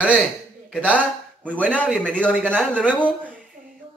Vale, ¿Qué tal? Muy buena, bienvenidos a mi canal de nuevo.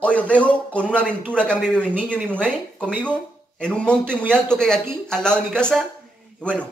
Hoy os dejo con una aventura que han vivido mis niños y mi mujer conmigo en un monte muy alto que hay aquí, al lado de mi casa. Y bueno,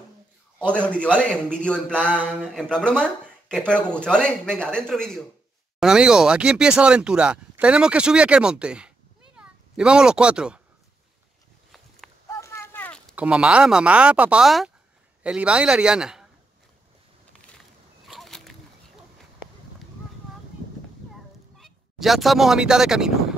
os dejo el vídeo, ¿vale? Es un vídeo en plan, en plan broma, que espero que os guste, ¿vale? Venga, adentro vídeo. Bueno amigos, aquí empieza la aventura. Tenemos que subir aquí al monte. Y vamos los cuatro. Con mamá, mamá, papá, el Iván y la Ariana. Ya estamos a mitad de camino.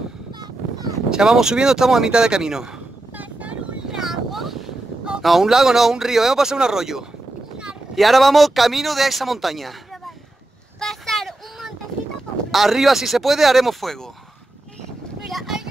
Ya vamos subiendo, estamos a mitad de camino. pasar un lago o No, un lago no, un río, vamos a pasar un arroyo. Y ahora vamos camino de esa montaña. pasar un montecito Arriba, si se puede, haremos fuego. Mira, hay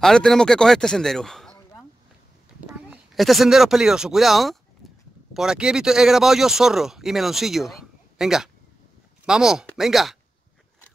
Ahora tenemos que coger este sendero. Este sendero es peligroso, cuidado. ¿eh? Por aquí he, visto, he grabado yo zorro y meloncillo. Venga, vamos, venga.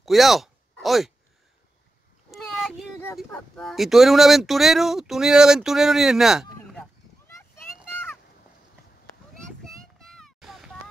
Cuidado, hoy. Me ayuda, papá. ¿Y tú eres un aventurero? Tú ni eres aventurero ni eres nada.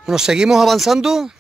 Bueno, seguimos avanzando.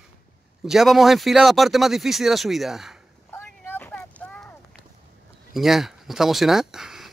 Ya vamos a enfilar la parte más difícil de la subida. Oh, no, papá. Niña, ¿no está emocionada?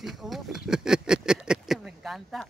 Me encanta.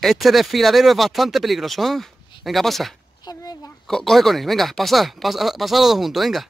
Este desfiladero es bastante peligroso, ¿eh? Venga, pasa. Es verdad. Co- coge con él, venga, pasa, pasa, pasa los dos juntos, venga.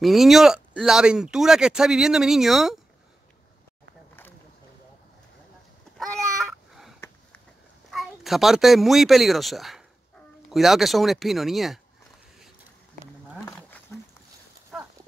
Mi niño, la aventura que está viviendo mi niño, ¿eh? Hola. Ay, Esta parte es muy peligrosa. Cuidado que eso es un espino, niña.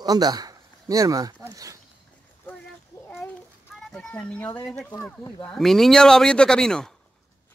Anda, mi hermana. Es que al niño debes de coger tú, Iván. Mi niña va abriendo camino.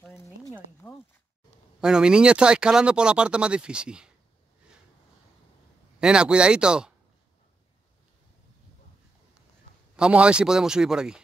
El niño, hijo. Bueno, mi niña está escalando por la parte más difícil. Nena, cuidadito. Vamos a ver si podemos subir por aquí.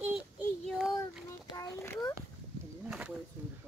Y, y yo me caigo.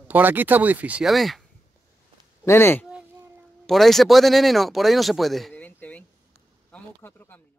Por aquí está muy difícil, a ver. Nene, por ahí se puede, nene, no, por ahí no se puede. Vente, vente, ven. Vamos a buscar otro camino.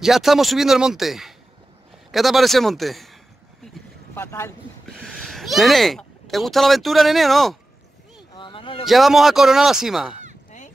Ya estamos subiendo el monte. ¿Qué te parece el monte? Fatal. Nene, ¿te gusta la aventura, nene, o no? Ya vamos a coronar la cima. ¿eh?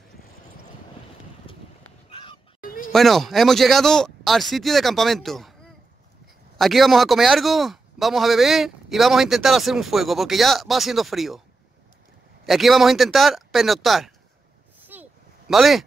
Bueno, hemos llegado al sitio de campamento. Aquí vamos a comer algo, vamos a beber y vamos a intentar hacer un fuego, porque ya va haciendo frío. Y aquí vamos a intentar pernoctar, Sí. ¿vale?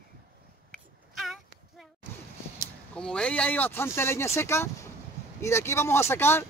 Como veis hay bastante leña seca y de aquí vamos a sacar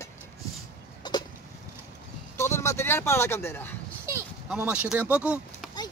todo el material para la candela. Sí. Vamos a machetear un poco. Ay,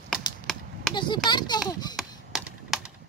no se parte.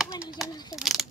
Bueno, ya no se parte.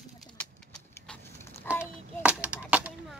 Ay, que se parte más.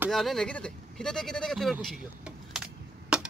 Cuidado, nene, quítate. Quítate, quítate que estoy el cuchillo.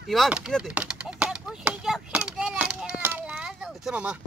Iván, quítate. Ese cuchillo que te la regalado. Este. Mamá,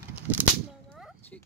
Sí.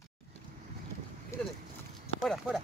Quítate. Fuera, fuera.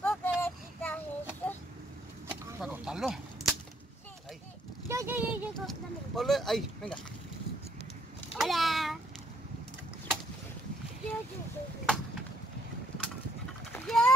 ¿Por qué le quitas eso? Para cortarlo. Sí, Ahí. sí. Yo, yo, yo, yo, dámelo. Ponle ahí, venga. Hola. Yo, yo, yo, yo. Yo.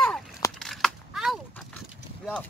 Au. Cuidado.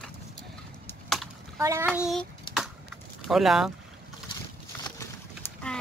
Hola, mami. Hola.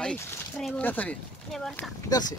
Ahí. Ya Reborca. está bien. Reborca. Quitarse.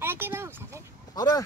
¿Ahora qué vamos a hacer? Ahora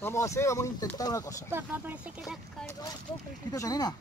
vamos a hacer, vamos a intentar una cosa. Papá parece que te has cargado un poco. Quítate, nena.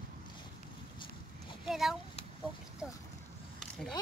Te da un poquito. Venga.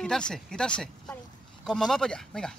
Quitarse, quitarse. Vale. Con mamá para allá. Venga.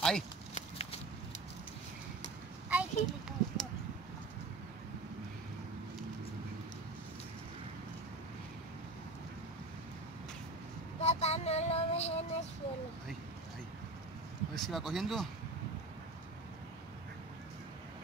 Ahí. Ay, sí. Papá, no lo dejes en el suelo. Ahí, ahí. A ver si va cogiendo.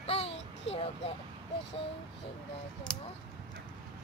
Ay, quiero que, encienda ya.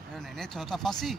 Pero nene, esto no está fácil.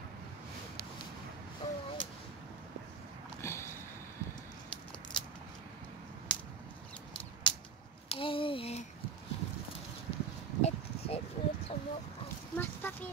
Eh, Este más- más papel.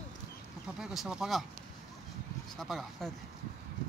El papel que se va a apagar. Se va a apagar, espérate.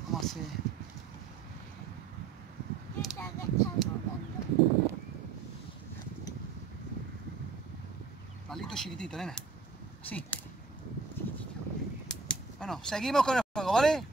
Vamos a hacer. Mira que está rodando. Palito chiquitito, nena. Sí. Bueno, seguimos con el fuego, ¿vale?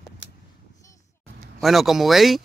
Bueno, como veis,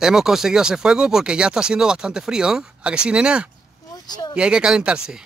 hemos conseguido hacer fuego porque ya está siendo bastante frío, ¿eh? ¿A que sí, nena? Mucho. Y hay que calentarse.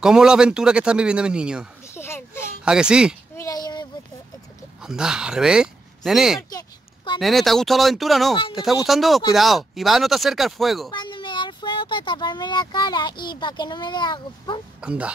¿Cómo la aventura que están viviendo mis niños? Bien. ¿A que sí? Mira, yo me he puesto esto aquí. Anda, al revés. Nene, Porque cuando, nene, ¿te ha gustado la aventura o no? ¿Te está gustando? Cuidado. Y va, no te acerca al fuego. cuando me da el fuego para taparme la cara y para que no me dé algo, ¡pum! Anda.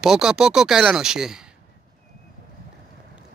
Poco a poco cae la noche.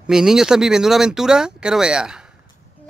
Mis niños están viviendo una aventura que no veas.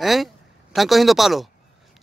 ¿Eh? Están cogiendo palos.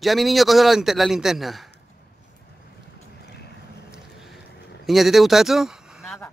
Ya mi niño cogió la, la linterna. Niña, ¿a ti te gusta esto? Nada.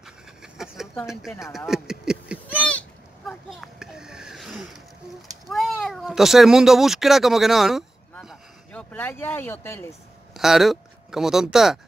Absolutamente nada, vamos. Porque el un fuego. Entonces el mundo búsqueda como que no, ¿no? Nada. Yo playa y hoteles. Claro, como tonta.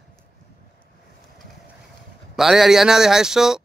Vale, Ariana, deja eso.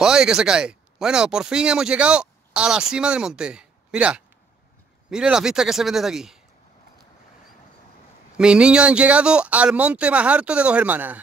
¡Ay, que se cae! Bueno, por fin hemos llegado a la cima del monte. Mira, mire las vistas que se ven desde aquí. Mis niños han llegado al monte más alto de dos hermanas.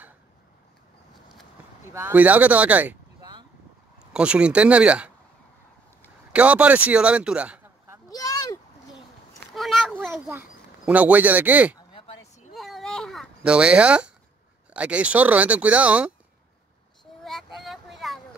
Iván. Cuidado que te va a caer. Iván. Con su linterna, mira. ¿Qué os ha parecido la aventura? Una huella ¿Una huella de qué? A mí me ha parecido. de oveja. ¿De oveja? Hay que ir zorro, ¿eh? ten cuidado, ¿eh? Sí, voy a tener cuidado.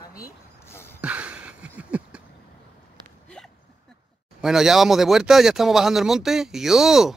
A mí. Bueno, ya vamos de vuelta, ya estamos bajando el monte. ¡Y yo!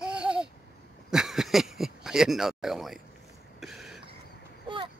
Ayer no, como ahí.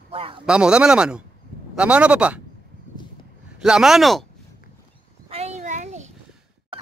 Wow. Vamos, dame la mano. La mano, papá. ¡La mano!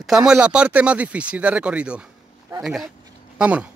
Estamos en la parte más difícil del recorrido. Venga, vámonos.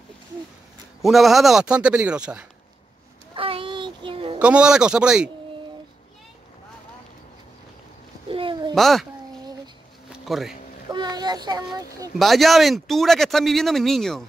Una bajada bastante peligrosa. ¿Cómo va la cosa por ahí? Va. Corre. Vaya aventura que están viviendo mis niños.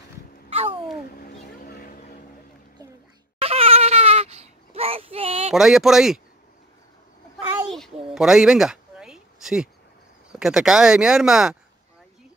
Por ahí es por ahí. Por ahí, venga. Sí. Que te cae, mi arma. ¿Por allí?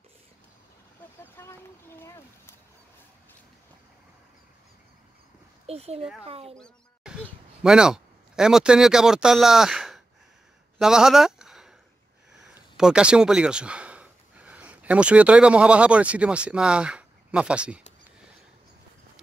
Y si me caen. Bueno, hemos tenido que abortar la, la bajada porque ha sido muy peligroso. Hemos subido otra vez y vamos a bajar por el sitio más, más, más fácil.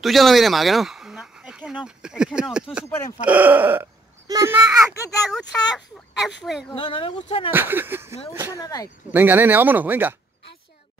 Tú ya no vienes más, ¿que no? No, es que no. Es que no. Estoy súper enfadado. Mamá, ¿a qué te gusta el, fu- el fuego? No, no me gusta nada. No me gusta nada esto. Venga, nene, vámonos, venga.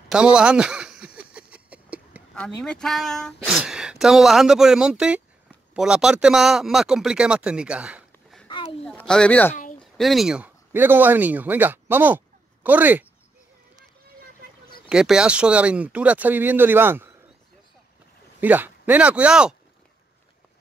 Estamos bajando, A mí me está... estamos bajando por el monte por la parte más, más complicada y más técnica. A ver, mira, mira mi niño, mira cómo baja mi niño. Venga, vamos, corre. Qué pedazo de aventura está viviendo el Iván. Mira, nena, cuidado.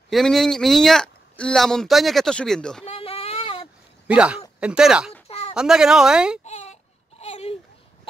Mira mi, ni- mi niña, la montaña que está subiendo. Mira, entera. Anda que no, ¿eh?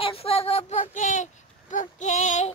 el, fuego porque, porque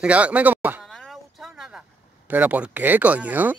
Venga, venga, mamá. mamá no le ha gustado nada. ¿Pero por qué, coño?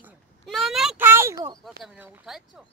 Porque a mí no me gusta esto.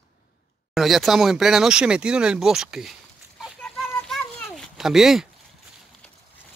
Bueno, ya estamos en plena noche metidos en el bosque. Este palo también, ¿También?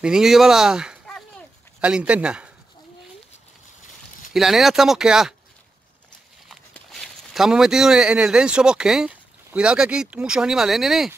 Mi niño lleva la, también, la linterna. también. Y la nena está mosqueada. Estamos metidos en el, en el denso bosque, ¿eh? Cuidado que aquí hay muchos animales, ¿eh, nene?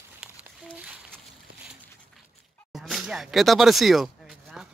¿Qué te ha parecido? de verdad.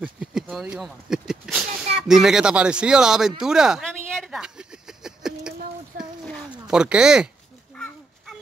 No te digo más. Dime qué te ha parecido la aventura. ¡Una mierda! A mí no me gusta nada. ¿Por qué? A mí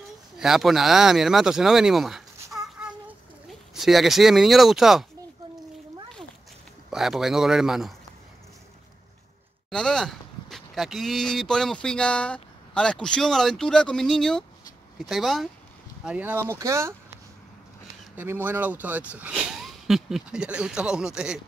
sí, Ya, pues nada, mi hermano, entonces no venimos más. sí. A que sí, a mi niño le ha gustado. Ven con mi hermano. Vaya, pues vengo con el hermano. Nada, que aquí ponemos fin a, la excursión, a la aventura con mis niños. Aquí está Iván, Ariana va a mosquear. Y a mi mujer no le ha gustado esto. a ella le gustaba un hotel.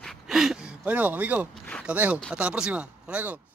Bueno, amigos, os dejo. Hasta la próxima. Hasta luego.